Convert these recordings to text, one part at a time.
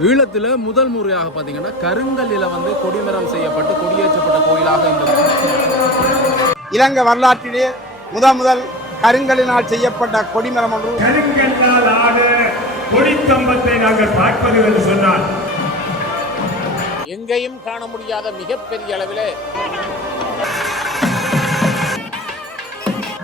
ஈழத்தில் முதல் முறையாக பார்த்தீங்கன்னா கருங்கல்லில் வந்து கொடிமரம் செய்யப்பட்டு கொடியேற்றப்பட்ட கோயிலாக இந்த இலங்கை வரலாற்றிலே முதல் முதல் கருங்கலினால் செய்யப்பட்ட கொடிமரம் ஒன்று. கருங்கல்லால் ஆன கொடிக்கம்பத்தை நாங்கள் பார்ப்பது என்று சொன்னால். எங்கேயும் காண முடியாத மிகப்பெரிய அளவிலே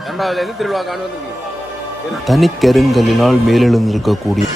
ரெண்டாவது எது திருவிழா காண வந்திருக்கு தனிக்கருங்கலினால் மேலெழுந்திருக்கக்கூடிய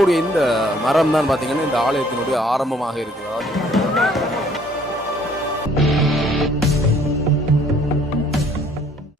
இருக்கக்கூடிய இந்த மரம் தான் பார்த்தீங்கன்னா இந்த ஆலயத்தினுடைய ஆரம்பமாக இருக்குது.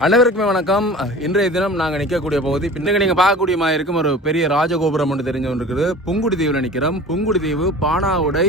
அனைவருக்குமே வணக்கம். இன்றைய தினம் நாங்கள் நிற்கக்கூடிய பகுதி பின்னங்க நீங்கள் பார்க்கக்கூடிய மாதிரி இருக்கும் ஒரு பெரிய ராஜகோபுரம் ஒன்று தெரிஞ்சு ஒன்று இருக்குது புங்குடி தீவில் நிற்கிறோம் புங்குடி தீவு பானாவுடை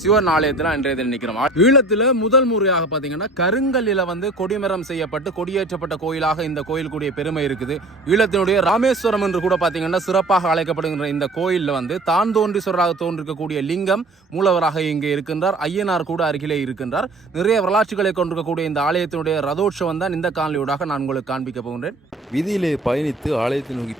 சிவன் ஆலயத்தில் இன்றைய தினம் நிற்கிறோம் ஈழத்தில் முதல் முறையாக பார்த்தீங்கன்னா கருங்கல்லில் வந்து கொடிமரம் செய்யப்பட்டு கொடியேற்றப்பட்ட கோயிலாக இந்த கோயில் கூடிய பெருமை இருக்குது. ஈழத்தினுடைய ராமேஸ்வரம் என்று கூட பார்த்தீங்கன்னா சிறப்பாக அழைக்கப்படுகின்ற இந்த கோயிலில் வந்து தான் தோன்றீஸ்வரராக தோன்றிருக்கக்கூடிய லிங்கம் மூலவராக இங்கே இருக்கின்றார். ஐயனார் கூட அருகிலே இருக்கின்றார். நிறைய வரலாற்றுகளை கொண்டிருக்கக்கூடிய இந்த ஆலயத்தினுடைய ரதோட்சம் தான் இந்த காணொலியூடாக நான் உங்களுக்கு காண்பிக்க போகின்றேன். வீதியிலே பயணித்து ஆலயத்தை நோக்கி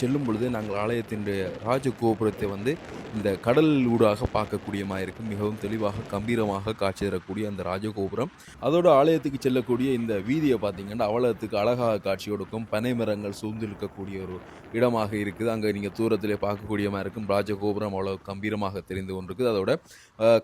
செல்லும் பொழுது நாங்கள் ஆலயத்தினுடைய ராஜ கோபுரத்தை வந்து இந்த கடல் ஊடாக பார்க்கக்கூடியமாக இருக்கும் மிகவும் தெளிவாக கம்பீரமாக காட்சி தரக்கூடிய அந்த ராஜகோபுரம். அதோட ஆலயத்துக்கு செல்லக்கூடிய இந்த வீதியை பார்த்தீங்கன்னா அவ்வளோத்துக்கு அழகாக காட்சி கொடுக்கும். பனை மரங்கள் சூழ்ந்து இருக்கக்கூடிய ஒரு இடமாக இருக்குது. அங்கே நீங்கள் தூரத்திலே பார்க்கக்கூடியமாக இருக்கும் ராஜகோபுரம் அவ்வளோ கம்பீரமாக தெரிந்து கொண்டிருக்குது. அதோட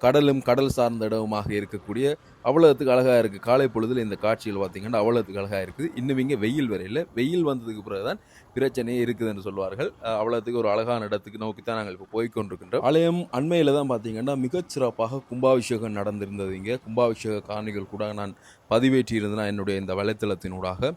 கடலும் கடல் சார்ந்த இடமாக இருக்கக்கூடிய அவ்வளோத்துக்கு அழகாக இருக்குது காலை பொழுதில் இந்த காட்சிகள் பார்த்தீங்கன்னா அவ்வளோத்துக்கு அழகாக இருக்குது. இன்னும் இங்கே வெயில் வரையில் வெயில் வந்ததுக்கு பிறகு தான் பிரச்சனையே இருக்குதுன்னு சொல்வார்கள். அவ்வளோத்துக்கு ஒரு அழகான இடத்துக்கு நோக்கி தான் நாங்கள் இப்போ போய் கொண்டிருக்கின்றோம். ஆலயம் அண்மையில் தான் பார்த்தீங்கன்னா மிகச்சிறப்பாக கும்பாபிஷேகம் நடந்திருந்தது இங்கே. கும்பாபிஷேக காரணிகள் கூட நான் பதிவேற்றியிருந்தேன் என்னுடைய இந்த வலைத்தளத்தினூடாக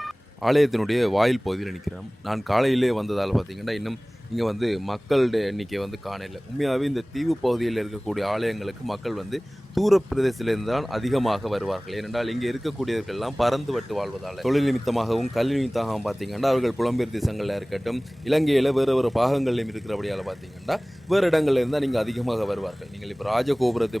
ஆலயத்தினுடைய வாயில் பகுதியில் நிற்கிறோம் நான் காலையிலே வந்ததால் பார்த்தீங்கன்னா இன்னும் இங்கே வந்து மக்களுடைய எண்ணிக்கை வந்து காணல உண்மையாகவே இந்த தீவு பகுதியில் இருக்கக்கூடிய ஆலயங்களுக்கு மக்கள் வந்து தூர பிரதேசத்திலிருந்து தான் அதிகமாக வருவார்கள். ஏனென்றால் இங்கே இருக்கக்கூடியவர்கள் எல்லாம் பறந்து விட்டு வாழ்வதால். தொழில் நிமித்தமாகவும் கல்வி நிமித்தமாகவும் பார்த்தீங்கன்னா அவர்கள் புலம்பெயர் தேசங்களில் இருக்கட்டும் இலங்கையில் வேறு வேறு பாகங்களிலும் இருக்கிறபடியால் பார்த்தீங்கன்னா வேறு இடங்கள்ல இருந்தால் நீங்கள் அதிகமாக வருவார்கள். நீங்கள் இப்போ ராஜகோபுரத்தை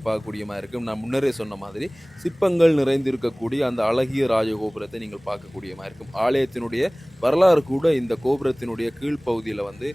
பார்க்கக்கூடியமாக இருக்கும். நான் முன்னரே சொன்ன மாதிரி சிற்பங்கள் நிறைந்திருக்கக்கூடிய அந்த அழகிய ராஜகோபுரத்தை நீங்கள் பார்க்கக்கூடியமாக இருக்கும். ஆலயத்தினுடைய வரலாறு கூட இந்த கோபுரத்தினுடைய கீழ்ப்பகுதியில் வந்து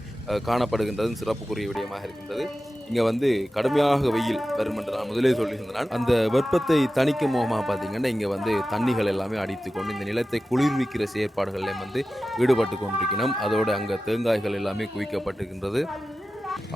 காணப்படுகின்றது சிறப்புக்குரிய விடயமாக இருக்கின்றது. இங்கே வந்து கடுமையாக வெயில் வரும் என்று நான் முதலே சொல்லியிருந்தேன். அந்த வெப்பத்தை தணிக்கும் முகமாக பார்த்தீங்கன்னா இங்கே வந்து தண்ணிகள் எல்லாமே அடித்து கொண்டு இந்த நிலத்தை குளிர்விக்கிற செயற்பாடுகளில் வந்து ஈடுபட்டு கொண்டிருக்கணும். அதோடு அங்கே தேங்காய்கள் எல்லாமே குவிக்கப்பட்டிருக்கின்றது.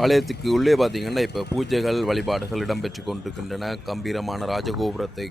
ஆலயத்துக்கு உள்ளே பார்த்தீங்கன்னா இப்போ பூஜைகள் வழிபாடுகள் இடம்பெற்று கொண்டிருக்கின்றன. கம்பீரமான ராஜகோபுரத்தை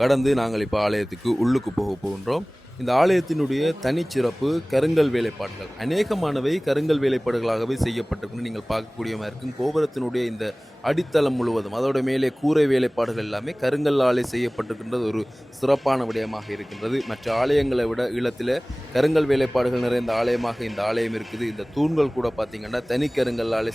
கடந்து நாங்கள் இப்போ ஆலயத்துக்கு உள்ளுக்கு போக போகின்றோம். இந்த ஆலயத்தினுடைய தனிச்சிறப்பு கருங்கல் வேலைப்பாடுகள். அநேகமானவை கருங்கல் வேலைப்பாடுகளாகவே செய்யப்பட்டிருக்குன்னு நீங்கள் பார்க்கக்கூடியமாக இருக்கும். கோபுரத்தினுடைய இந்த அடித்தளம் முழுவதும் அதோட மேலே கூரை வேலைப்பாடுகள் எல்லாமே கருங்கல்லாலே செய்யப்பட்டிருக்கின்றது ஒரு சிறப்பான விடயமாக இருக்கின்றது. மற்ற ஆலயங்களை விட ஈழத்தில் கருங்கல் வேலைப்பாடுகள் நிறைந்த ஆலயமாக இந்த ஆலயம் இருக்குது. இந்த தூண்கள் கூட பார்த்திங்கன்னா தனி கருங்கல்லாலே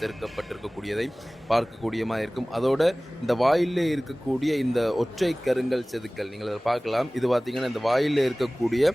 சேர்க்கப்பட்டிருக்கக்கூடியதை பார்க்கக்கூடியமாக இருக்கும். அதோட இந்த வாயிலே இருக்கக்கூடிய இந்த ஒற்றை கருங்கல் செதுக்கல் நீங்கள் அதை பார்க்கலாம். இது பார்த்தீங்கன்னா இந்த வாயிலே இருக்கக்கூடிய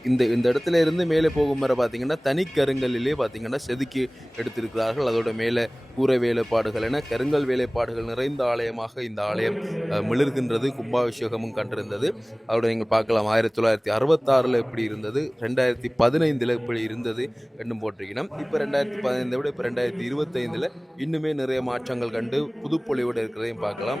இந்த இந்த இடத்துல இருந்து மேலே போகும் வரை பார்த்தீங்கன்னா தனி கருங்கல்லிலே பார்த்தீங்கன்னா செதுக்கி எடுத்திருக்கிறார்கள். அதோட மேலே கூரை வேலைப்பாடுகள் என கருங்கல் வேலைப்பாடுகள் நிறைந்த ஆலயமாக இந்த ஆலயம் அஹ், மிளிர்கின்றது. கும்பாபிஷேகமும் கண்டிருந்தது. அதோட நீங்கள் பார்க்கலாம் ஆயிரத்தி தொள்ளாயிரத்தி அறுபத்தாறில் எப்படி இருந்தது ரெண்டாயிரத்தி பதினைந்தில் எப்படி இருந்தது என்னும் போட்டிருக்கணும். இப்போ ரெண்டாயிரத்தி பதினைந்தை விட இப்போ ரெண்டாயிரத்தி இருபத்தைந்தில் இன்னுமே நிறைய மாற்றங்கள் கண்டு புதுப்பொழிவோடு இருக்கிறதையும் பார்க்கலாம்.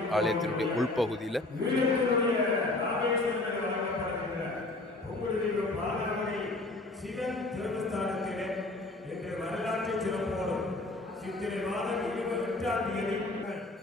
ஆலயத்தினுடைய உள்பகுதியில்.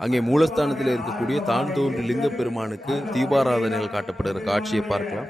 அங்கே மூலஸ்தானத்தில் இருக்கக்கூடிய தான் தோன்றி லிங்க பெருமானுக்கு தீபாராதனைகள் காட்டப்படுகிற காட்சியை பார்க்கலாம்.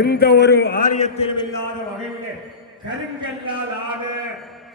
எந்த ஒரு ஆலயத்திலும் இல்லாத வகையிலே கருங்கல்லால் ஆன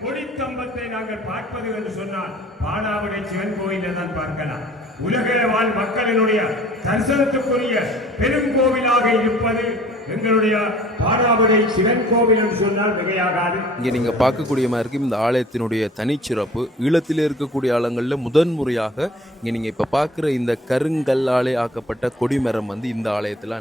கொடித்தம்பத்தை நாங்கள் பார்ப்பது என்று சொன்னால் பாலாவுடைய சிவன் கோயிலை தான் பார்க்கலாம். உலக வாழ் மக்களினுடைய தரிசனத்துக்குரிய பெருங்கோவிலாக இருப்பது எங்களுடைய பானாவுடை சிவன் கோவில் என்று சொன்னால் மிகையாகாது. இங்கே நீங்கள் பார்க்கக்கூடிய மாதிரி இருக்கும் இந்த ஆலயத்தினுடைய தனிச்சிறப்பு ஈழத்தில் இருக்கக்கூடிய ஆலங்களில் முதன் முறையாக இங்கே நீங்கள் இப்போ பார்க்குற இந்த கருங்கல்லாலே ஆக்கப்பட்ட கொடிமரம் வந்து இந்த ஆலயத்தில்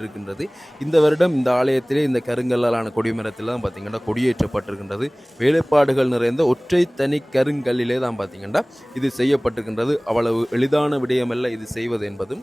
இருக்கின்றது. இந்த வருடம் இந்த ஆலயத்திலே இந்த கருங்கல்லாலான கொடிமரத்தில் தான் பார்த்தீங்கன்னா கொடியேற்றப்பட்டிருக்கின்றது. வேலைப்பாடுகள் நிறைந்த ஒற்றை தனி கருங்கல்லிலே தான் பார்த்தீங்கன்னா இது செய்யப்பட்டிருக்கின்றது. அவ்வளவு எளிதான விடயமல்ல இது செய்வது என்பதும்.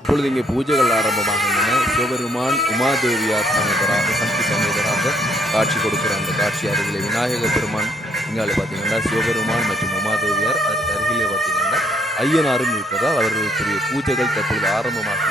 இப்பொழுது இங்கே பூஜைகள் ஆரம்பமாகின்றன. சிவபெருமான் உமாதேவியார் சமேதராக சக்தி சமேதராக காட்சி கொடுக்கிற அந்த காட்சி அருகிலே விநாயகர் பெருமான். இங்காலே பார்த்தீங்கன்னா சிவபெருமான் மற்றும் உமாதேவியார் அதுக்கு அருகிலே பார்த்தீங்கன்னா ஐயனாரும் இருக்கிறார் அவர்களுக்குரிய பூஜைகள் தற்பொழுது ஆரம்பமாகி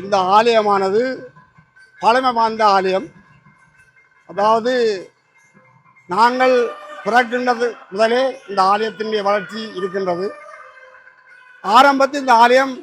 இந்த ஆலயமானது பழமை வாய்ந்த ஆலயம். அதாவது நாங்கள் பிறக்கின்றது முதலே இந்த ஆலயத்தினுடைய வளர்ச்சி இருக்கின்றது. ஆரம்பத்தில் இந்த ஆலயம்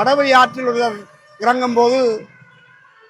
அடவை ஆற்றில் ஒருவர் இறங்கும்போது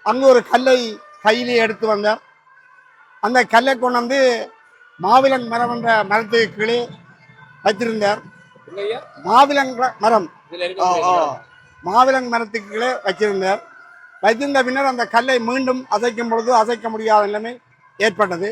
அங்கு ஒரு கல்லை கையிலே எடுத்து வந்தார். அந்த கல்லை கொண்டு வந்து மாவிலன் மரம் என்ற மரத்துக்கு கீழே வைத்திருந்தார். மாவிலங்க மரம். இதுல ஆ, ஆ. இருக்க மாவிலங்கு மரத்துக்கு கீழே வச்சிருந்தார். வைத்திருந்த பின்னர் அந்த கல்லை மீண்டும் அசைக்கும் பொழுது அசைக்க முடியாத நிலைமை ஏற்பட்டது.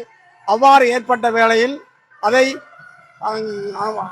அவ்வாறு ஏற்பட்ட வேளையில் அதை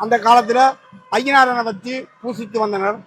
அந்த காலத்தில் ஐயனாரனை வச்சு பூசித்து வந்தனர்.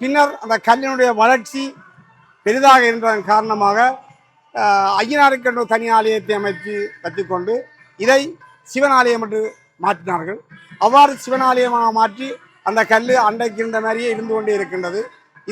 பின்னர் அந்த கல்லினுடைய வளர்ச்சி பெரிதாக இருந்ததன் காரணமாக ஆஹ், ஐயனாருக்கு என்று தனி ஆலயத்தை அமைத்து வைத்துக்கொண்டு இதை சிவன் ஆலயம் என்று மாற்றினார்கள். அவ்வாறு சிவன் ஆலயமாக மாற்றி அந்த கல் அண்டைக்கின்ற இருந்த மாதிரியே இருந்து கொண்டே இருக்கின்றது.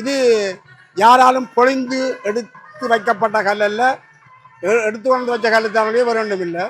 இது யாராலும் பொழிந்து எடுத்து வைக்கப்பட்ட கல் அல்ல. எடுத்து கொண்டு வச்ச கல் தானே வர வேண்டும் இல்லை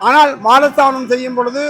ஆனால் மாலத்தாவனம் செய்யும் பொழுது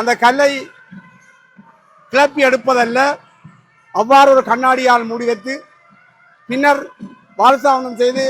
அந்த கல்லை கிளப்பி எடுப்பதல்ல. அவ்வாறு ஒரு கண்ணாடியால் மூடி வைத்து பின்னர் பாலசாவனம் செய்து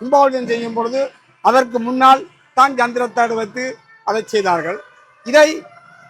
கும்பாவளியம் செய்யும் பொழுது அதற்கு முன்னால் தான் சந்திரத்தாடு வைத்து அதை செய்தார்கள். இதை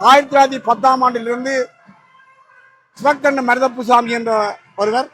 ஆயிரத்தி தொள்ளாயிரத்தி பத்தாம் ஆண்டிலிருந்து சிவக்கண்ண மருதப்புசாமி என்ற ஒருவர்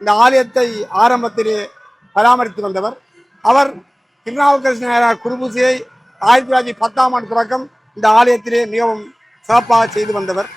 இந்த ஆலயத்தை ஆரம்பத்திலே பராமரித்து வந்தவர். அவர் திருநாவுக்கரசு குருபூசியை ஆயிரத்தி தொள்ளாயிரத்தி பத்தாம் ஆண்டு தொடக்கம் இந்த ஆலயத்திலே மிகவும் சிறப்பாக செய்து வந்தவர்.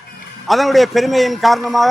அதனுடைய பெருமையின் காரணமாக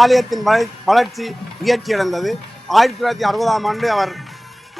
ஆலயத்தின் வளர் வளர்ச்சி முயற்சி அடைந்தது ஆயிரத்தி தொள்ளாயிரத்தி அறுபதாம் ஆண்டு அவர்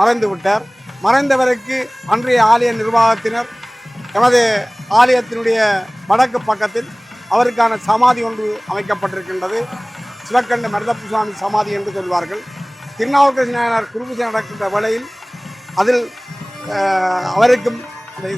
மறைந்து விட்டார். மறைந்தவருக்கு அன்றைய ஆலய நிர்வாகத்தினர் எமது ஆலயத்தினுடைய வடக்கு பக்கத்தில் அவருக்கான சமாதி ஒன்று அமைக்கப்பட்டிருக்கின்றது. சிவக்கண்ட மருதப்பு சுவாமி சமாதி என்று சொல்வார்கள். திருநாவுக்கரசு நாயனார் குருபூஜை நடக்கின்ற வேளையில் அதில் அவருக்கும் அதை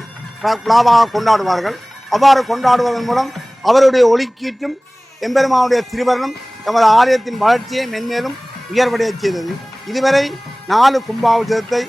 விழாவாக கொண்டாடுவார்கள். அவ்வாறு கொண்டாடுவதன் மூலம் அவருடைய ஒளிக்கீற்றும் எம்பெருமானுடைய திருவரணம் எமது ஆலயத்தின் வளர்ச்சியை மென்மேலும் உயர்வடைய செய்தது. இதுவரை நாலு கும்பாபிஷேகத்தை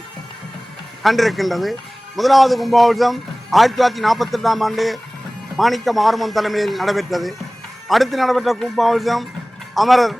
கண்டிருக்கின்றது. முதலாவது கும்பாபிஷேகம் ஆயிரத்தி தொள்ளாயிரத்தி நாற்பத்தி ரெண்டாம் ஆண்டு மாணிக்க மார்மன் தலைமையில் நடைபெற்றது. அடுத்து நடைபெற்ற கூப்பாவசம் அமரர்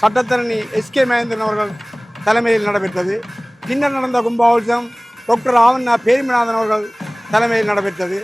சட்டத்தரணி எஸ்கே மகேந்திரன் அவர்கள் தலைமையில் நடைபெற்றது. பின்னர் நடந்த கும்பாபிஷேகம் டாக்டர் ஆவண்ணா பேரிமநாதன் அவர்கள் தலைமையில் நடைபெற்றது.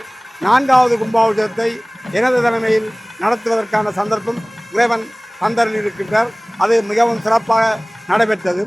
நான்காவது கும்பாபிஷேகத்தை எனது தலைமையில் நடத்துவதற்கான சந்தர்ப்பம் இறைவன் தந்தரில் இருக்கின்றார். அது மிகவும் சிறப்பாக நடைபெற்றது.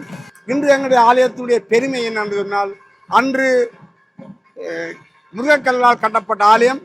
இன்று எங்களுடைய ஆலயத்துடைய பெருமை என்னென்று சொன்னால் அன்று முருகக்கல்லால் கட்டப்பட்ட ஆலயம்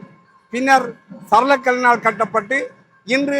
பின்னர் சரளக்கல்லினால் கட்டப்பட்டு இன்று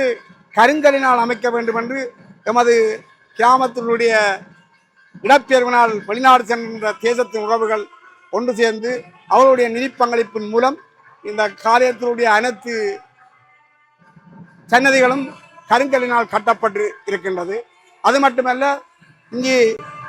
கருங்கல்லினால் அமைக்க வேண்டும் என்று எமது கிராமத்தினுடைய இடப்பெயர்வினால் வெளிநாடு சென்ற தேசத்தின் உறவுகள் ஒன்று சேர்ந்து அவருடைய நிதி பங்களிப்பின் மூலம் இந்த காரியத்தினுடைய அனைத்து சன்னதிகளும் கருங்கல்லினால் கட்டப்பட்டு இருக்கின்றது. அது மட்டுமல்ல இங்கே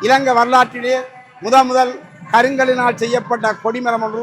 இலங்கை வரலாற்றிலே முத முதல் கருங்கல்லினால் செய்யப்பட்ட கொடிமரம் ஒன்று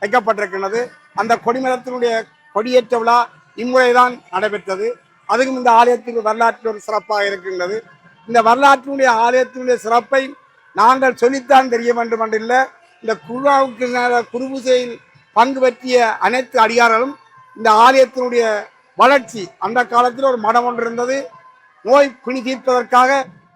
வைக்கப்பட்டிருக்கின்றது. அந்த கொடிமரத்தினுடைய கொடியேற்ற விழா இம்முறைதான் நடைபெற்றது. அதுவும் இந்த ஆலயத்துக்கு வரலாற்றில் ஒரு சிறப்பாக இருக்கின்றது. இந்த வரலாற்றினுடைய ஆலயத்தினுடைய சிறப்பை நாங்கள் சொல்லித்தான் தெரிய வேண்டும் என்றில்லை இந்த குருவாவுக்கு குருபூசையில் பங்கு பற்றிய அனைத்து அடியார்களும் இந்த ஆலயத்தினுடைய வளர்ச்சி அந்த காலத்தில் ஒரு மடம் ஒன்று இருந்தது. நோய் பிணி தீர்ப்பதற்காக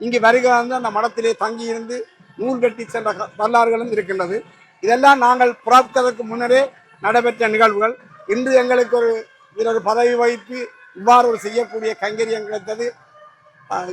இங்கு வருகை வந்து அந்த மடத்திலே தங்கி இருந்து நூல் கட்டி சென்ற வரலாறுகளும் இருக்கின்றது. இதெல்லாம் நாங்கள் பிறப்பதற்கு முன்னரே நடைபெற்ற நிகழ்வுகள். இன்று எங்களுக்கு ஒரு இதில் ஒரு பதவி வகித்து இவ்வாறு ஒரு செய்யக்கூடிய கைங்கரியம் கிடைத்தது.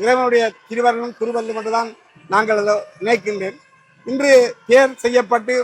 இறைவனுடைய திருவரணும் குருவல்லும் என்றுதான் நாங்கள் அதை நினைக்கின்றேன். இன்று தேர் செய்யப்பட்டு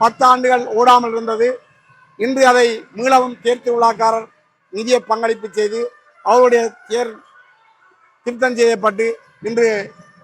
பத்து ஆண்டுகள் ஓடாமல் இருந்தது. இன்று அதை மீளவும் தேர் திருவிழாக்காரர் நிதிய பங்களிப்பு செய்து அவருடைய தேர் திருத்தம் செய்யப்பட்டு இன்று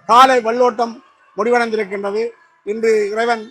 காலை வெள்ளோட்டம் முடிவடைந்திருக்கின்றது. இன்று இறைவன்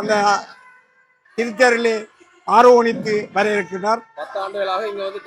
அந்த திருத்தேரிலே ஆரோகணித்து வர இருக்கின்றார் பத்து ஆண்டுகளாக இங்க வந்து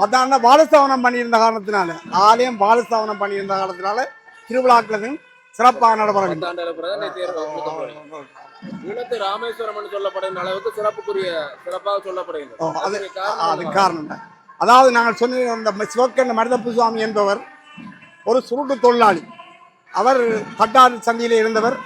பத்தாண்ட பாலஸ்தாபனம் பண்ணியிருந்த காரணத்தினால ஆலயம் பாலஸ்தாபனம் பண்ணியிருந்த காரணத்தினால திருவிழாக்களும் சிறப்பாக இழுக்கப்படுகிறது. ஈழத்து ராமேஸ்வரம் சொல்லப்படுகிற அளவுக்கு சிறப்புக்குரிய சிறப்பாக சொல்லப்படுகிறது. அது காரணம். அதாவது நாங்கள் சொன்ன அந்த சிவக்கண்ண மருதப்பு சுவாமி என்பவர் ஒரு சுருட்டு தொழிலாளி. அவர் பட்டாறு சந்தியிலே இருந்தவர்.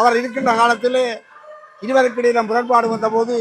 அவர் இருக்கின்ற காலத்திலே இருவருக்கு முரண்பாடு வந்தபோது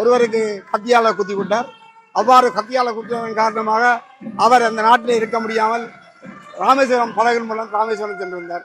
ஒருவருக்கு கத்தியால குத்தி விட்டார். அவ்வாறு கத்தியால குத்தியதன் காரணமாக அவர் அந்த நாட்டில் இருக்க முடியாமல் ராமேஸ்வரம் படகின் மூலம் ராமேஸ்வரம் சென்றிருந்தார்.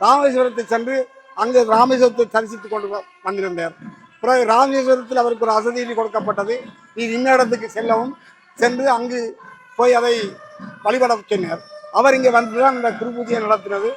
ராமேஸ்வரத்தை சென்று அங்கு ராமேஸ்வரத்தை தரிசித்துக் கொண்டு வந்திருந்தார். பிறகு ராமேஸ்வரத்தில் அவருக்கு ஒரு அசதியில் கொடுக்கப்பட்டது. நீ இன்ன இடத்துக்கு செல்லவும் சென்று அங்கு போய் அதை வழிபட சொன்னார். அவர் இங்கே வந்துதான் இந்த குருபூஜையை நடத்தினது.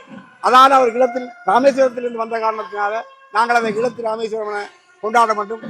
அதனால் அவர் இல்லத்தில் ராமேஸ்வரத்திலிருந்து வந்த காரணத்தினால நாங்கள் அதை இல்லத்து ராமேஸ்வரம் என கொண்டாட மட்டும்.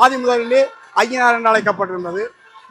ஆதி முதலிலே ஐயனார் என்று அழைக்கப்பட்டிருந்தது.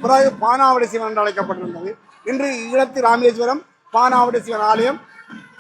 பிறகு பானாவடி சிவன் என்று அழைக்கப்பட்டிருந்தது. இன்று ஈழத்து ராமேஸ்வரம் பானாவடி சிவன் ஆலயம்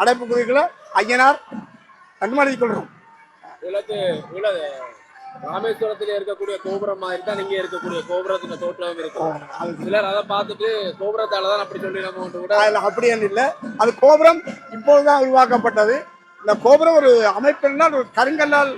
அடைப்பு குறிகளை ஐயனார் கண்மணிக் கொள்கிறோம் ராமேஸ்வரத்தில் இருக்கக்கூடிய கோபுரம் மாதிரி தான் இங்க இருக்கக்கூடிய கோபுரத்தின் தோற்றம் இருக்கு அது சிலர் அதை பார்த்துட்டு கோபுரத்தால தான் அப்படி சொல்லி நம்ம கூட அப்படி என்று இல்லை. அது கோபுரம் இப்போதுதான் உருவாக்கப்பட்டது. இந்த கோபுரம் ஒரு அமைப்பினால் ஒரு கருங்கல்லால்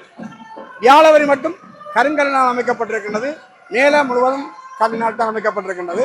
வியாழவரி மட்டும் கருங்கல்லால் அமைக்கப்பட்டிருக்கின்றது. மேலே முழுவதும் கல்லினால் அமைக்கப்பட்டிருக்கின்றது.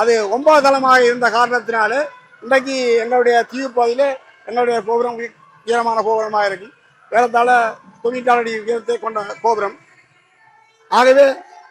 அது ஒன்பது தளமாக இருந்த காரணத்தினால இன்றைக்கு எங்களுடைய தீவு பகுதியிலே எங்களுடைய கோபுரம் உயரமான கோபுரமாக இருக்கு. வேறத்தால தொண்ணூற்றாறு அடி உயரத்தை கொண்ட கோபுரம். ஆகவே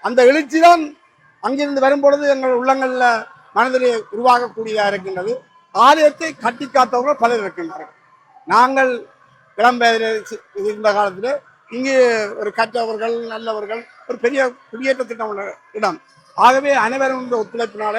அந்த எழுச்சி தான் அங்கிருந்து வரும்பொழுது எங்கள் உள்ளங்களில் மனதிலே உருவாகக்கூடியதாக இருக்கின்றது. ஆலயத்தை கட்டி காத்தவர்கள் பலர் இருக்கின்றார்கள். நாங்கள் இளம்பெயரில் இருந்த காலத்தில் இங்கு ஒரு கற்றவர்கள் நல்லவர்கள் ஒரு பெரிய குடியேற்ற திட்டம் உள்ள இடம். ஆகவே அனைவரும் இந்த ஒத்துழைப்பினால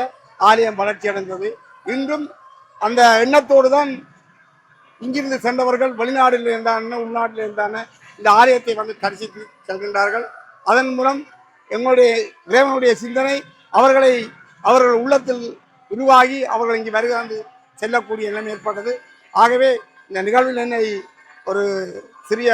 ஆலயம் வளர்ச்சி அடைந்தது. இன்றும் அந்த எண்ணத்தோடு தான் இங்கிருந்து சென்றவர்கள் வெளிநாட்டில் இருந்தான உள்நாட்டில் இருந்தான இந்த ஆலயத்தை வந்து தரிசித்து செல்கின்றார்கள். அதன் மூலம் எங்களுடைய இறைவனுடைய சிந்தனை அவர்களை அவர்கள் உள்ளத்தில் உருவாகி அவர்கள் இங்கு வருகை வந்து செல்லக்கூடிய நிலைமை ஏற்பட்டது. ஆகவே இந்த நிகழ்வில் என்னை ஒரு சிறிய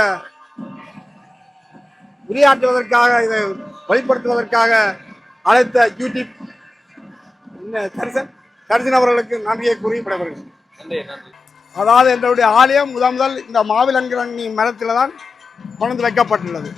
உரையாற்றுவதற்காக இதை வெளிப்படுத்துவதற்காக அழைத்த யூடியூப் தரிசன் தரிசன் அவர்களுக்கு நன்றியை கூறி விடைபெறுகிறேன். அதாவது எங்களுடைய ஆலயம் முதல் முதல் இந்த மாவிலங்கிழங்கி மரத்தில் தான் கொண்டு வைக்கப்பட்டுள்ளது.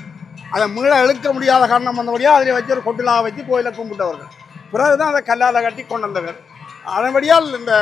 அதை மீள இழுக்க முடியாத காரணம் வந்தபடியாக அதில் வச்சு ஒரு கொட்டிலாக வச்சு கோயிலை கும்பிட்டவர்கள். பிறகுதான் அதை கல்லால் கட்டி கொண்டு வந்தவர். அதன்படியால் இந்த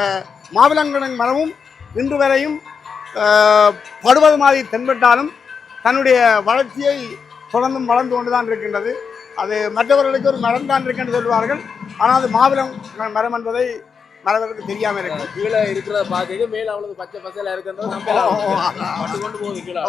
மாவிலங்கிழங்கு மரமும் இன்று வரையும் படுவது மாதிரி தென்பட்டாலும் தன்னுடைய வளர்ச்சியை தொடர்ந்தும் வளர்ந்து கொண்டு தான் இருக்கின்றது. அது மற்றவர்களுக்கு ஒரு மரம் தான் இருக்குன்னு சொல்லுவார்கள். ஆனால் அது மாவிலம் மரம் என்பதை மற்றவர்களுக்கு தெரியாமல் இருக்கு. கீழே இருக்கிறத பார்த்துட்டு மேல அவ்வளவு பச்சை பசையில இருக்கிறது கொண்டு போகுது கீழே.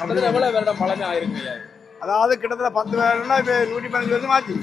அதுல எவ்வளவு வருடம் பழமை ஆயிருக்கு? அதாவது கிட்டத்தட்ட பத்து வருடம்னா இப்போ நூற்றி பதினஞ்சு வருஷம் ஆச்சு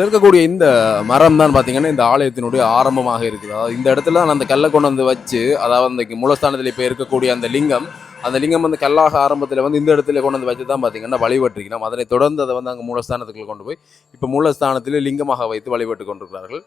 இருக்கக்கூடிய இந்த மரம் தான் பார்த்தீங்கன்னா இந்த ஆலயத்தினுடைய ஆரம்பமாக இருக்குது. அதாவது இந்த இடத்துல தான் அந்த கல்லை கொண்டு வந்து வச்சு அதாவது அந்த மூலஸ்தானத்தில் இப்போ இருக்கக்கூடிய அந்த லிங்கம் அந்த லிங்கம் வந்து கல்லாக ஆரம்பத்தில் வந்து இந்த இடத்துல கொண்டு வந்து வச்சு தான் பார்த்தீங்கன்னா வழிபட்டிருக்கிறோம். அதனை தொடர்ந்து அதை வந்து அங்கே மூலஸ்தானத்துக்குள்ள கொண்டு போய் இப்போ மூலஸ்தானத்தில் லிங்கமாக வைத்து வழிபட்டு கொண்டிருக்கிறார்கள்.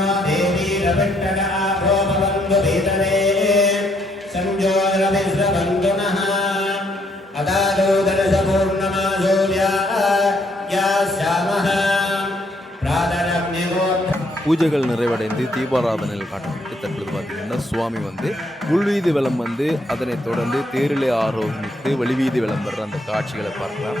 ஆராதனையில் தீபாராதனையில் காட்டப்பட்டு தற்பொழுது பார்த்தீங்கன்னா சுவாமி வந்து உள்வீதி விளம் வந்து அதனைத் தொடர்ந்து தேரிலே ஆரோகித்து வெளிவீதி விளம்பர அந்த காட்சிகளை பார்க்கலாம்.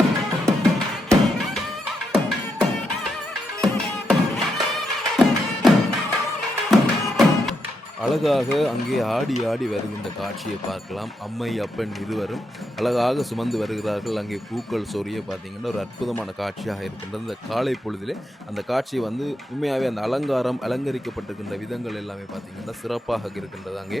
அழகாக அங்கே ஆடி ஆடி வருகின்ற காட்சியை பார்க்கலாம். அம்மை அப்பன் இருவரும் அழகாக சுமந்து வருகிறார்கள். அங்கே பூக்கள் சொரிய பார்த்தீங்கன்னா ஒரு அற்புதமான காட்சியாக இருக்கின்றது. இந்த காலை பொழுதிலே அந்த காட்சி வந்து உண்மையாகவே அந்த அலங்காரம் அலங்கரிக்கப்பட்டிருக்கின்ற விதங்கள் எல்லாமே பார்த்தீங்கன்னா சிறப்பாக இருக்கின்றது அங்கே.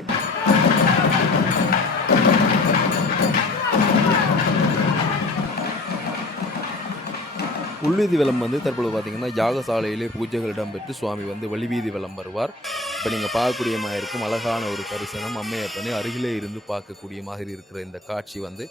உள்வீதி விளம் வந்து தற்பொழுது பார்த்தீங்கன்னா யாகசாலையிலே பூஜைகள் இடம்பெற்று சுவாமி வந்து வெளிவீதி விளம் வருவார். இப்போ நீங்கள் பார்க்கக்கூடிய மாதிரி இருக்கும். அழகான ஒரு தரிசனம் அம்மையப்பனை அருகிலே இருந்து பார்க்கக்கூடிய மாதிரி இருக்கிற இந்த காட்சி வந்து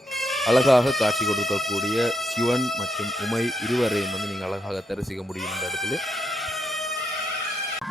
அழகாக காட்சி கொடுக்கக்கூடிய சிவன் மற்றும் உமை இருவரையும் வந்து நீங்கள் அழகாக தரிசிக்க முடியும் இந்த இடத்துல.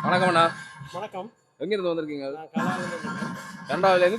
வணக்கம் அண்ணா. வணக்கம். எங்கிருந்து வந்திருக்கீங்க?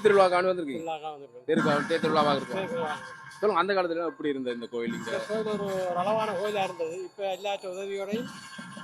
திருவிழா காணி வந்திருக்கீங்க. திருவிழாக்காக வந்திருக்கேன். திருக்கா தேர் திருவிழாவாக திருவிழா. சொல்லுங்க அந்த காலத்துல எப்படி இருந்த இந்த கோயில் இந்த கோயில் ஒரு அளவான கோயிலாக இருந்தது. இப்போ எல்லாத்த உதவியோடையும்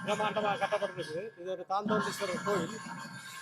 பிரமாண்டமாக கட்டப்பட்டிருக்கு. இது ஒரு தாந்தோண்டீஸ்வரர் கோயில்.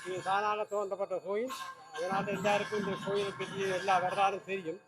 இது தானாக தோன்றப்பட்ட கோயில். அதனால் எல்லாருக்கும் இந்த கோயிலை பற்றி எல்லா வரலாறும் தெரியும்.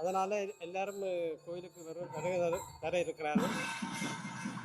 அதனால எல்லாரும் கோயிலுக்கு வர வர இருக்கிறார்கள்.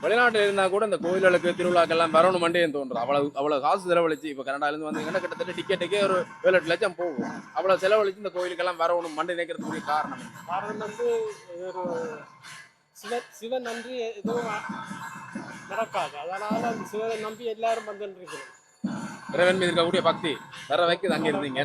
வெளிநாட்டுல இருந்தா கூட இந்த கோயில்களுக்கு திருவிழாக்கெல்லாம் வரணும் மண்டே தோன்றும். அவ்வளவு அவ்வளவு காசு செலவழிச்சு இப்ப கனடாலேருந்து வந்தீங்கன்னா கிட்டத்தட்ட டிக்கெட்டுக்கே ஒரு ஏழு எட்டு லட்சம் போகும். அவ்வளவு செலவழிச்சு இந்த கோயிலுக்கெல்லாம் வரணும் மண்டை நினைக்கிறதுக்குரிய காரணம் காரணம் வந்து ஒரு சிவன் சிவன் நன்றி எதுவும் நடக்காது. அதனால அந்த சிவனை நம்பி எல்லாரும் வந்துருக்கணும் இறைவன் மீது இருக்கக்கூடிய பக்தி வர வைக்குது அங்க இருந்தீங்க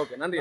ஓகே நன்றி.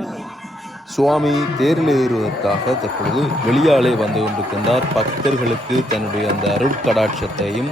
சுவாமி தேரில் ஏறுவதற்காக தற்பொழுது வெளியாலே வந்து கொண்டிருக்கின்றார். பக்தர்களுக்கு தன்னுடைய அந்த அருட்கடாட்சத்தையும்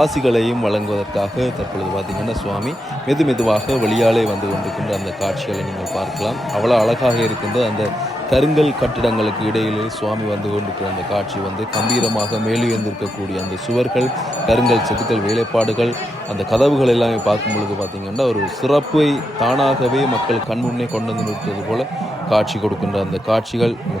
ஆசிகளையும் வழங்குவதற்காக தற்பொழுது பார்த்தீங்கன்னா சுவாமி மெது மெதுவாக வெளியாலே வந்து கொண்டிருக்கின்ற அந்த காட்சிகளை நீங்கள் பார்க்கலாம். அவ்வளோ அழகாக இருக்கின்ற அந்த கருங்கல் கட்டிடங்களுக்கு இடையிலே சுவாமி வந்து கொண்டிருக்கிற அந்த காட்சி வந்து கம்பீரமாக மேலுயர்ந்திருக்கக்கூடிய அந்த சுவர்கள் கருங்கல் செதுக்கல் வேலைப்பாடுகள் அந்த கதவுகள் எல்லாமே பார்க்கும் பொழுது பார்த்திங்கன்னா ஒரு சிறப்பை தானாகவே மக்கள் கண்முன்னே கொண்டு வந்து நிறுத்துவது போல காட்சி கொடுக்கின்ற அந்த காட்சிகள் இங்கே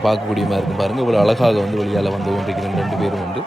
பார்க்கக்கூடிய மாதிரி இருக்கும். பாருங்கள் இவ்வளோ அழகாக வந்து வெளியால் வந்து கொண்டிருக்கிற ரெண்டு பேரும் வந்து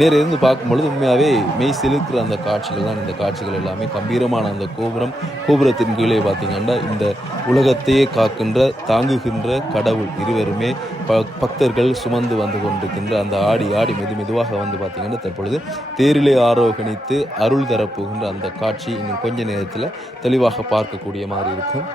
நேர இருந்து பார்க்கும்பொழுது உண்மையாகவே மெய் செலுக்கிற அந்த காட்சிகள் தான் இந்த காட்சிகள் எல்லாமே. கம்பீரமான அந்த கோபுரம் கோபுரத்தின் கீழே பார்த்தீங்கன்னா இந்த உலகத்தையே காக்கின்ற தாங்குகின்ற கடவுள் இருவருமே ப பக்தர்கள் சுமந்து வந்து கொண்டிருக்கின்ற அந்த ஆடி ஆடி மெது மெதுவாக வந்து பார்த்தீங்கன்னா தற்பொழுது தேரிலே ஆரோகணித்து அருள் தரப்போகின்ற அந்த காட்சி இன்னும் கொஞ்ச நேரத்தில் தெளிவாக பார்க்கக்கூடிய மாதிரி இருக்கும்.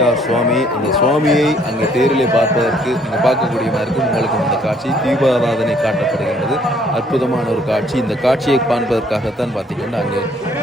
தேரிலே சுவாமி இந்த சுவாமியை அங்கே தேரிலே பார்ப்பதற்கு நீங்கள் பார்க்கக்கூடிய மாதிரி இருக்கும் உங்களுக்கு இந்த காட்சி தீபாராதனை காட்டப்படுகின்றது. அற்புதமான ஒரு காட்சி. இந்த காட்சியை பார்ப்பதற்காகத்தான் பார்த்தீங்கன்னா அங்கே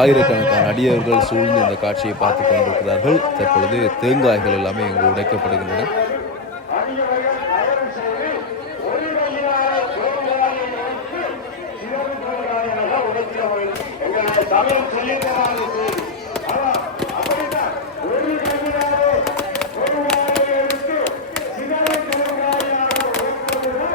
ஆயிரக்கணக்கான அடியவர்கள் சூழ்ந்து இந்த காட்சியை பார்த்து கொண்டிருக்கிறார்கள். தற்பொழுது தேங்காய்கள் எல்லாமே இங்கு உடைக்கப்படுகின்றன.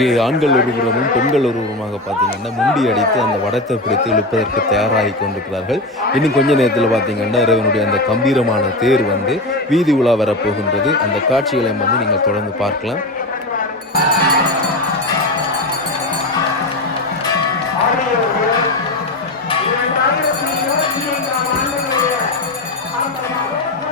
இங்கே ஆண்கள் ஒருபுறமும் பெண்கள் ஒருபுறமாக பார்த்தீங்கன்னா முண்டி அடித்து அந்த வடத்தை பிடித்து இழுப்பதற்கு தயாராகி கொண்டிருக்கிறார்கள். இன்னும் கொஞ்ச நேரத்தில் பார்த்தீங்கன்னா இறைவனுடைய அந்த கம்பீரமான தேர் வந்து வீதி உலா வரப்போகின்றது. அந்த காட்சிகளை வந்து நீங்கள் தொடர்ந்து பார்க்கலாம்.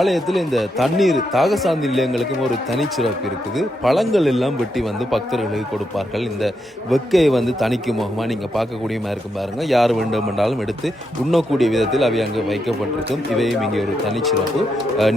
ஆலயத்தில் இந்த தண்ணீர் தாகசாந்தி நிலையங்களுக்கும் ஒரு தனிச்சிறப்பு இருக்குது. பழங்கள் எல்லாம் வெட்டி வந்து பக்தர்களுக்கு கொடுப்பார்கள். இந்த வெக்கையை வந்து தணிக்கும் முகமாக நீங்கள் பார்க்கக்கூடியமா இருக்கும் பாருங்கள் யார் வேண்டும் என்றாலும் எடுத்து உண்ணக்கூடிய விதத்தில் அவை அங்கே வைக்கப்பட்டிருக்கும். இவையும் இங்கே ஒரு தனிச்சிறப்பு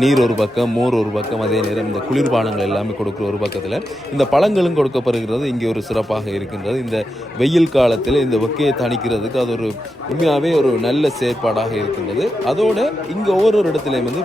நீர் ஒரு பக்கம் மோர் ஒரு பக்கம் அதே நேரம் இந்த குளிர்பானங்கள் எல்லாமே கொடுக்குற ஒரு பக்கத்தில். இந்த பழங்களும் கொடுக்கப்படுகிறது. இங்கே ஒரு சிறப்பாக இருக்கின்றது. இந்த வெயில் காலத்தில் இந்த வெக்கையை தணிக்கிறதுக்கு அது ஒரு உண்மையாகவே ஒரு நல்ல செயற்பாடாக இருக்கின்றது. அதோடு இங்கே ஒவ்வொரு இடத்துலையும் வந்து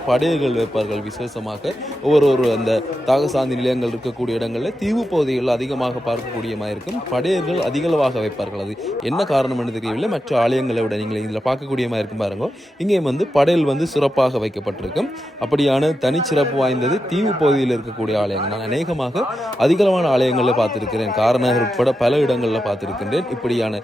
தீவுகள் வைப்பார்கள் விசேஷமாக ஒவ்வொரு ஒரு அந்த தாகசாந்தி நிலையங்கள் இருக்கக்கூடிய இடங்களில் தீவு பகுதிகளில் அதிகமாக பார்க்கக்கூடிய மாதிரி இருக்கும். படையர்கள் அதிகளவாக வைப்பார்கள். அது என்ன காரணம் என்று தெரியவில்லை. மற்ற ஆலயங்களை விட நீங்கள் இதில் பார்க்கக்கூடிய மாதிரி இருக்கும் பாருங்க. இங்கே வந்து படையல் வந்து சிறப்பாக வைக்கப்பட்டிருக்கும் அப்படியான தனிச்சிறப்பு வாய்ந்தது தீவு பகுதியில் இருக்கக்கூடிய ஆலயங்கள். நான் அநேகமாக அதிகளவான ஆலயங்களில் பார்த்துருக்கிறேன். காரநகர் உட்பட பல இடங்களில் பார்த்துருக்கின்றேன். இப்படியான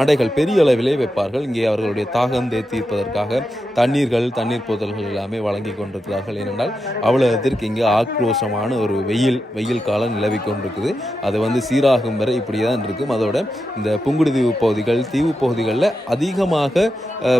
மடைகள் பெரிய அளவிலே வைப்பார்கள். இங்கே அவர்களுடைய தாகந்தை தீர்ப்பதற்காக தண்ணீர்கள் தண்ணீர் போதல்கள் எல்லாமே வழங்கி கொண்டிருக்கிறார்கள். ஏனென்றால் அவ்வளவுத்திற்கு இங்கே ஆக்ரோஷமான ஒரு வெயில் வெயில் காலம் நிலவி கொண்டிருக்குது. அது வந்து சீராகும் வரை இப்படி தான் இருக்கும். அதோட இந்த புங்குடுதீவு பகுதிகள் தீவு பகுதிகளில் அதிகமாக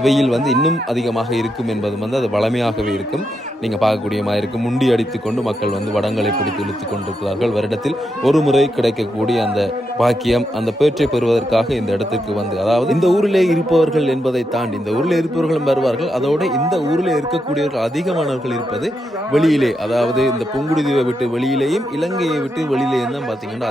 வெயில் வந்து இன்னும் அதிகமாக இருக்கும் என்பது வந்து அது வளமையாகவே இருக்கும். நீங்கள் பார்க்கக்கூடியமாக இருக்கும் முண்டி அடித்து கொண்டு மக்கள் வந்து வடங்களை பிடித்து இழுத்து கொண்டிருக்கிறார்கள். வருடத்தில் ஒரு முறை கிடைக்கக்கூடிய அந்த பாக்கியம் அந்த பேற்றை பெறுவதற்காக இந்த இடத்திற்கு வந்து அதாவது இந்த ஊரிலே இருப்பவர்கள் என்பதை தாண்டி இந்த ஊரில் இருப்பவர்களும் வருவார்கள். அதோடு இந்த ஊரில் இருக்கக்கூடியவர்கள் அதிகமானவர்கள் இருப்பது வெளியிலே அதாவது இந்த புங்குடுதீவை விட்டு வெளியிலேயும் இலங்கையை விட்டு வெளியிலேயும் தான் பார்த்தீங்கன்னா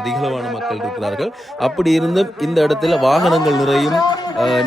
அதிகளவான மக்கள் இருக்கிறார்கள். அப்படி இருந்தும் இந்த இடத்துல வாகனங்கள் நிறையும்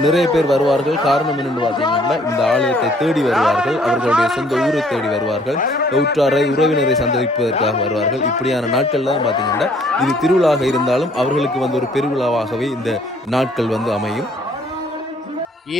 நிறைய பேர் வருவார்கள். காரணம் என்னென்னு பார்த்தீங்கன்னா இந்த ஆலயத்தை தேடி வருவார்கள். அவர்களுடைய சொந்த ஊரை தேடி வருவார்கள். உற்றாரை உறவினரை சந்திப்பதற்காக வருவார்கள். இப்படியான நாட்கள் தான் பார்த்தீங்கன்னா இது திருவிழாக இருந்தாலும் அவர்களுக்கு வந்து ஒரு பெருவிழாவாகவே இந்த நாட்கள் வந்து அமையும்.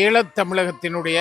ஈழத்தமிழகத்தினுடைய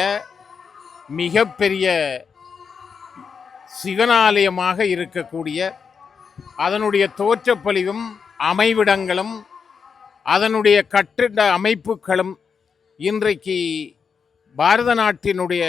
மிகப்பெரிய சிவனாலயமாக இருக்கக்கூடிய அதனுடைய தோற்றப்பொலிவும் அமைவிடங்களும் அதனுடைய கட்டிட அமைப்புகளும் இன்றைக்கு பாரத நாட்டினுடைய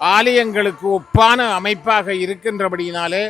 ஆலயங்களுக்கு ஒப்பான அமைப்பாக இருக்கின்றபடியினாலே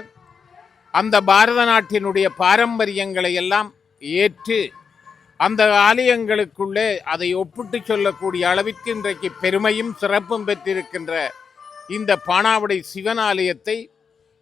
அந்த பாரத நாட்டினுடைய பாரம்பரியங்களை எல்லாம் ஏற்று அந்த ஆலயங்களுக்குள்ளே அதை ஒப்பிட்டு சொல்லக்கூடிய அளவிற்கு இன்றைக்கு பெருமையும் சிறப்பும் பெற்றிருக்கின்ற இந்த பானாவடை சிவன் ஆலயத்தை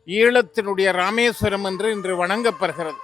ஈழத்தினுடைய ராமேஸ்வரம் என்று இன்று வணங்கப்படுகிறது.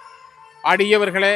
அடியவர்களே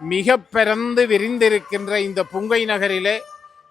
மிக பிறந்து விரிந்திருக்கின்ற இந்த புங்கை நகரிலே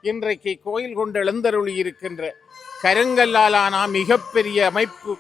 இன்றைக்கு கோயில் கொண்டு எழுந்தருளி இருக்கின்ற கருங்கல்லாலான மிகப்பெரிய அமைப்பு.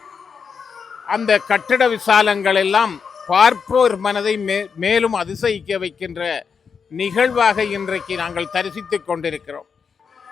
அந்த கட்டட விசாலங்கள் எல்லாம் பார்ப்போர் மனதை மே மேலும் அதிசயிக்க வைக்கின்ற நிகழ்வாக இன்றைக்கு நாங்கள் தரிசித்து கொண்டிருக்கிறோம்.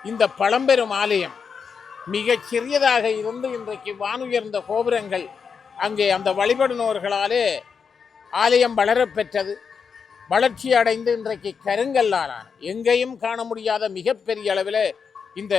இந்த பழம்பெரும் ஆலயம் மிகச் சிறியதாக இருந்து இன்றைக்கு வானுயர்ந்த கோபுரங்கள் அங்கே அந்த வழிபடுனோர்களாலே ஆலயம் வளரப் பெற்றது. வளர்ச்சி அடைந்து இன்றைக்கு கருங்கல்லாலான எங்கேயும் காண முடியாத மிகப்பெரிய அளவில் இந்த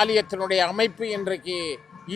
ஆலயத்தினுடைய அமைப்பு இன்றைக்கு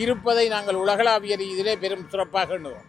இருப்பதை நாங்கள் உலகளாவிய ரீதியிலே பெரும் சிறப்பாக எண்ணுவோம்.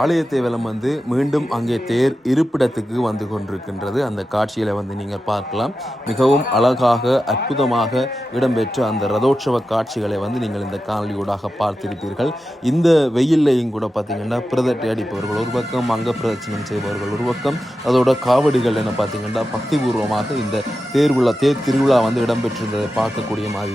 ஆலயத்தை வலம் வந்து மீண்டும் அங்கே தேர் இருப்பிடத்துக்கு வந்து கொண்டிருக்கின்றது. அந்த காட்சியில் வந்து நீங்கள் பார்க்கலாம். மிகவும் அழகாக அற்புதமாக இடம்பெற்ற அந்த ரதோற்சவ காட்சிகளை வந்து நீங்கள் இந்த காணொலியூடாக பார்த்திருப்பீர்கள். இந்த வெயில்லையும் கூட பார்த்தீங்கன்னா பிரதட்டை அடிப்பவர்கள் ஒரு பக்கம் அங்க பிரதட்சணம் செய்பவர்கள் ஒரு பக்கம் அதோட காவடிகள் என்ன பார்த்தீங்கன்னா பக்திபூர்வமாக இந்த தேர் விழா தேர் திருவிழா வந்து இடம்பெற்றிருந்ததை பார்க்கக்கூடிய மாதிரி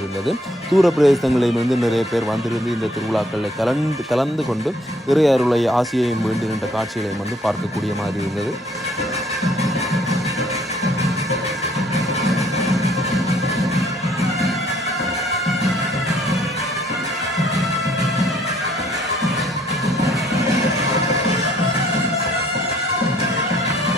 இருந்தது. தூர பிரதேசங்களிலிருந்து நிறைய பேர் வந்திருந்து இந்த திருவிழாக்களில் கலந்து கலந்து கொண்டு இறை அருளை ஆசியையும் நின்ற காட்சிகளையும் வந்து பார்க்கக்கூடிய மாதிரி இருந்தது.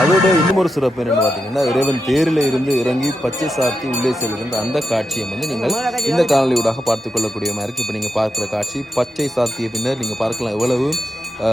அதோட இன்னும் ஒரு சிறப்பு என்னன்னு பார்த்தீங்கன்னா இறைவன் தேரில் இருந்து இறங்கி பச்சை சாத்தி உள்ளே செல்கின்ற அந்த காட்சியை வந்து நீங்கள் இந்த காணொலியூடாக பார்த்து கொள்ளக்கூடிய மாதிரி இருக்கு இப்போ நீங்கள் பார்க்குற காட்சி பச்சை சாத்திய பின்னர் நீங்கள் பார்க்கலாம் எவ்வளவு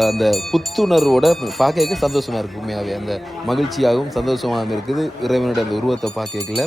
அந்த புத்துணர்வோட பார்க்க சந்தோஷமாக இருக்கு உண்மையாகவே அந்த மகிழ்ச்சியாகவும் சந்தோஷமாகவும் இருக்குது. இறைவனுடைய அந்த உருவத்தை பார்க்கல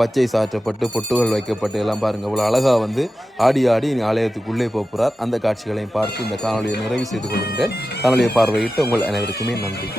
பச்சை சாற்றப்பட்டு பொட்டுகள் வைக்கப்பட்டு எல்லாம் பாருங்கள் அவ்வளோ அழகாக வந்து ஆடி ஆடி இனி ஆலயத்துக்குள்ளே போகிறார் அந்த காட்சிகளையும் பார்த்து இந்த காணொலியை நிறைவு செய்து கொள்ளுங்கள். காணொலியை பார்வையிட்டு உங்கள் அனைவருக்குமே நன்றி.